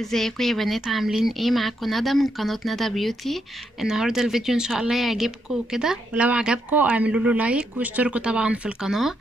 ازيكم يا بنات؟ عاملين إيه؟ معاكم ندى من قناة ندى بيوتي. النهاردة الفيديو إن شاء الله يعجبكم وكده. ولو عجبكم اعملوا له like واشتركوا طبعا في القناة.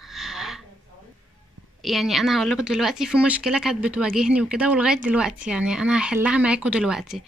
يعني أنا هقول لكم دلوقتي في مشكلة كانت بتواجهني وكده ولغاية دلوقتي يعني أنا هحلها معاكم دلوقتي.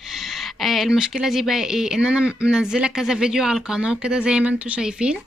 آه المشكلة دي بقى إيه؟ إن أنا منزلة كذا فيديو على القناة كده زي ما أنتم شايفين.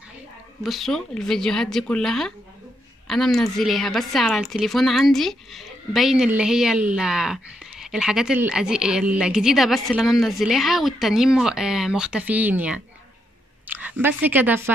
بصوا الفيديوهات دي كلها أنا منزلاها بس على التليفون عندي باين اللي هي الحاجات الجديدة بس اللي أنا منزلاها والتانيين مختفيين يعني. بس كده ف...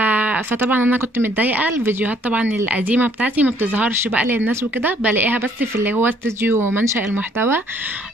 فطبعا أنا كنت متضايقة الفيديوهات طبعا القديمة بتاعتي ما بتظهرش بقى للناس وكده بلاقيها بس في اللي هو استوديو منشأ المحتوى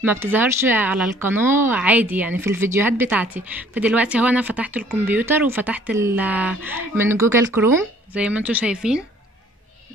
ما بتظهرش على القناة عادي يعني في الفيديوهات بتاعتي. فدلوقتي هو أنا فتحت الكمبيوتر وفتحت ال... من جوجل كروم زي ما أنتم شايفين.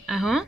أهو.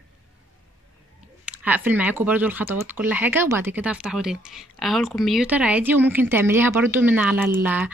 هقفل معاكم برضو الخطوات كل حاجة وبعد كده هفتحه تاني. اهو الكمبيوتر عادي وممكن تعمليها برضو من على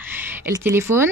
التليفون.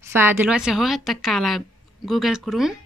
فدلوقتي اهو هتك على جوجل كروم.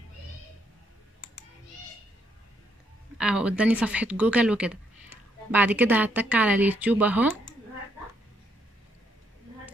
اهو قدامي صفحة جوجل وكده. بعد كده هتك على اليوتيوب اهو.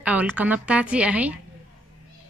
أو القناة بتاعتي اهي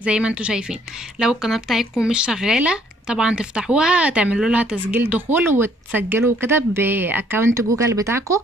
زي ما أنتوا شايفين. لو القناة بتاعتكم مش شغالة طبعا تفتحوها تعملوا لها تسجيل دخول وتسجلوا كده ب account جوجل بتاعكم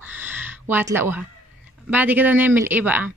وهتلاقوها. بعد كده نعمل إيه بقى؟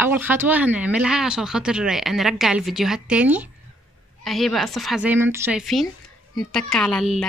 أول خطوة هنعملها عشان خاطر نرجع الفيديوهات تاني. أهي بقى الصفحة زي ما أنتوا شايفين. نتك على ال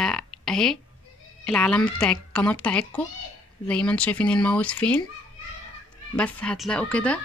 أهي العلامة بتاع القناة بتاعتكم زي ما أنتوا شايفين الماوس فين. بس هتلاقوا كده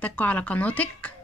تكوا على قناتك.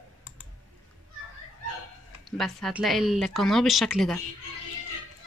بس هتلاقي القناة بالشكل ده.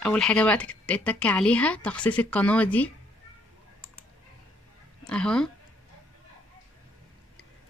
أول حاجة بقى تتكي عليها تخصيص القناة دي. أهو.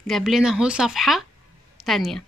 جاب لنا أهو صفحة تانية.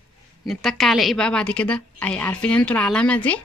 نتك على إيه بقى بعد كده؟ اهي عارفين أنتوا العلامة دي؟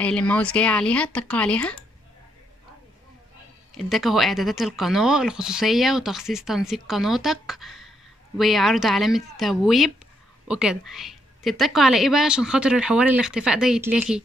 اهي اللي الماوس جاي عليها اتكوا عليها. اداك أهو إعدادات القناة الخصوصية وتخصيص تنسيق قناتك وعرض علامة التبويب وكده. تتكوا على إيه بقى عشان خاطر الحوار الاختفاء ده يتلغي؟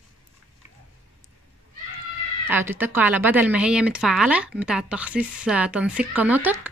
أو تتكوا على بدل ما هي متفعلة بتاع تخصيص تنسيق قناتك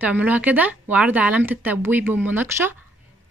تعملوها كده. وعرض علامة التبويب والمناقشة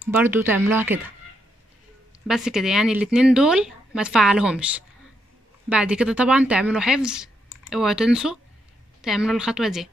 برضو تعملوها كده. بس كده يعني الاتنين دول ما تفعلهمش. بعد كده طبعا تعملوا حفظ اوعوا تنسوا تعملوا الخطوة دي.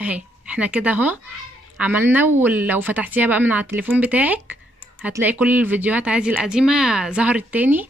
اهي إحنا كده اهو. عملنا ولو فتحتيها بقى من على التليفون بتاعك هتلاقي كل الفيديوهات عادي القديمة ظهرت تاني.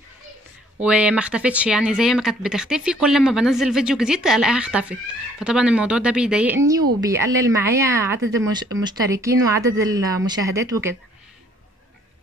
وما اختفتش يعني زي ما كانت بتختفي كل ما بنزل فيديو جديد ألاقيها اختفت. فطبعا الموضوع ده بيضايقني وبيقلل معايا عدد المشتركين وعدد المشاهدات وكده.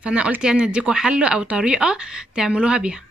فأنا قلت يعني أديكوا حل أو طريقة تعملوها بيها.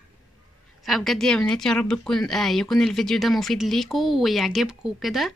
فبجد يا بنات يا رب يكون آه يكون الفيديو ده مفيد ليكوا ويعجبكوا وكده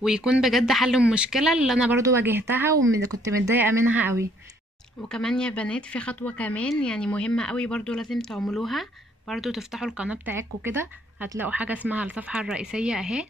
ويكون بجد حل المشكلة اللي أنا برضو واجهتها وكنت متضايقة منها قوي وكمان يا بنات في خطوة كمان يعني مهمة قوي برضو لازم تعملوها برضو تفتحوا القناة بتاعتكم كده هتلاقوا حاجة اسمها الصفحة الرئيسية أهي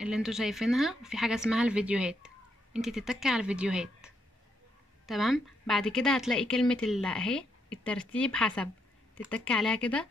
اللي أنتوا شايفينها وفي حاجة اسمها الفيديوهات. انتي تتكي على الفيديوهات. تمام؟ بعد كده هتلاقي كلمة أهي الترتيب حسب. تتكي عليها كده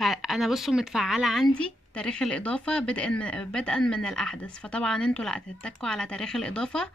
فأنا بصوا متفعلة عندي تاريخ الإضافة بدءا من, بدءا من الأحدث. فطبعا أنتوا لا تتكوا على تاريخ الإضافة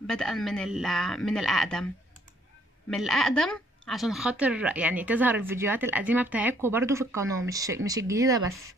بدءا من من الأقدم. من الأقدم عشان خاطر يعني تظهر الفيديوهات القديمة بتاعتكم برضو في القناة مش مش الجديدة بس.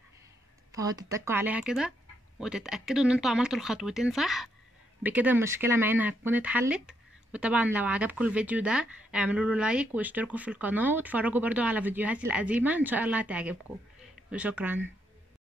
فهو تتكوا عليها كده وتتأكدوا إن أنتوا عملتوا الخطوتين صح. بكده المشكلة معانا هتكون اتحلت. وطبعا لو عجبكم الفيديو ده اعملوا له لايك واشتركوا في القناة واتفرجوا برضو على فيديوهاتي القديمة إن شاء الله هتعجبكم. وشكرا